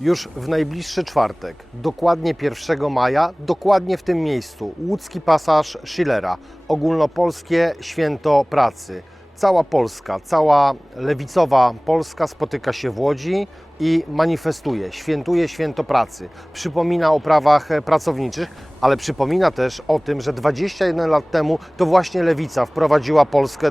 Już w najbliższy czwartek, dokładnie 1 maja, dokładnie w tym miejscu, łódzki pasaż Schillera, ogólnopolskie święto pracy. Cała Polska, cała lewicowa Polska spotyka się w Łodzi i manifestuje, świętuje święto pracy. Przypomina o prawach pracowniczych, ale przypomina też o tym, że 21 lat temu to właśnie lewica wprowadziła Polskę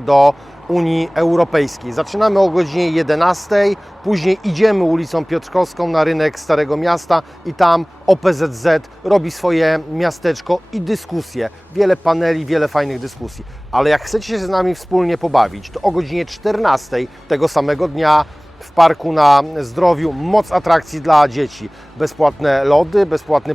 do Unii Europejskiej. Zaczynamy o godzinie 11, później idziemy ulicą Piotrkowską na rynek Starego Miasta i tam OPZZ robi swoje miasteczko i dyskusje. Wiele paneli, wiele fajnych dyskusji. Ale jak chcecie się z nami wspólnie pobawić, to o godzinie 14 tego samego dnia w parku na zdrowiu moc atrakcji dla dzieci. Bezpłatne lody, bezpłatny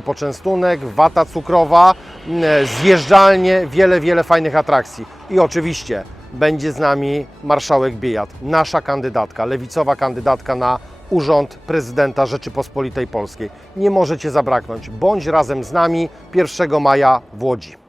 poczęstunek, wata cukrowa, m, zjeżdżalnie, wiele, wiele fajnych atrakcji. I oczywiście będzie z nami marszałek Biejat, nasza kandydatka, lewicowa kandydatka na urząd prezydenta Rzeczypospolitej Polskiej. Nie możecie zabraknąć. Bądź razem z nami 1 maja w Łodzi.